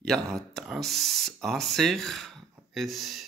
Ja, das aß ich. Es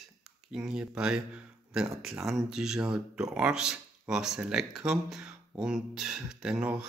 ging hierbei um den atlantischen Dorsch, war sehr lecker. Und dennoch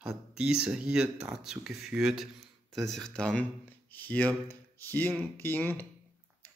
hat dieser hier dazu geführt, dass ich dann hier hinging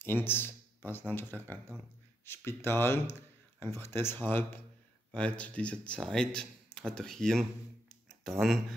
ins Spital, einfach deshalb, weil zu dieser Zeit hat er hier dann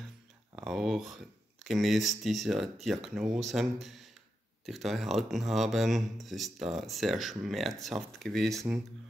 auch gemäß dieser Diagnose, die ich da erhalten habe. Das ist da sehr schmerzhaft gewesen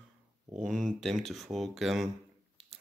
und demzufolge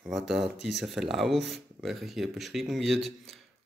war da dieser Verlauf, welcher hier beschrieben wird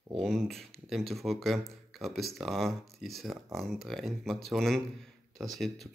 und demzufolge gab es da diese andere Informationen, das hier zu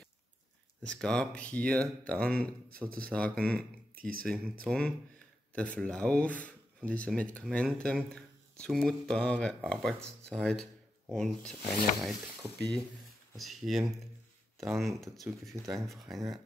es gab hier dann sozusagen diese Information, der Verlauf von diesen Medikamenten zumutbare Arbeitszeit und eine weitere Kopie, was hier dann dazu geführt einfach ein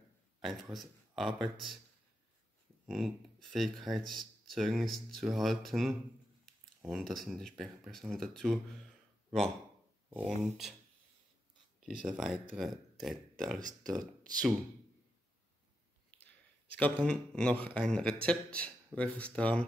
einfaches Arbeitsunfähigkeitszeugnis zu erhalten und das sind die Sprechpersonen dazu. Ja, und diese weitere Details dazu. Es gab dann noch ein Rezept, welches da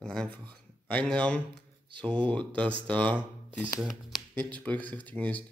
dann einfach einnahm so dass da diese mit zu berücksichtigen ist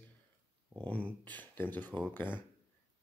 und demzufolge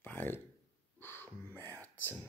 bei Schmerzen.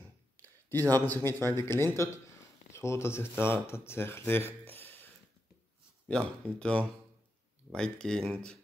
Diese haben sich mittlerweile gelindert, so dass ich da tatsächlich ja, wieder weitgehend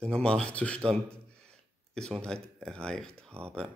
den Normalzustand Gesundheit erreicht habe.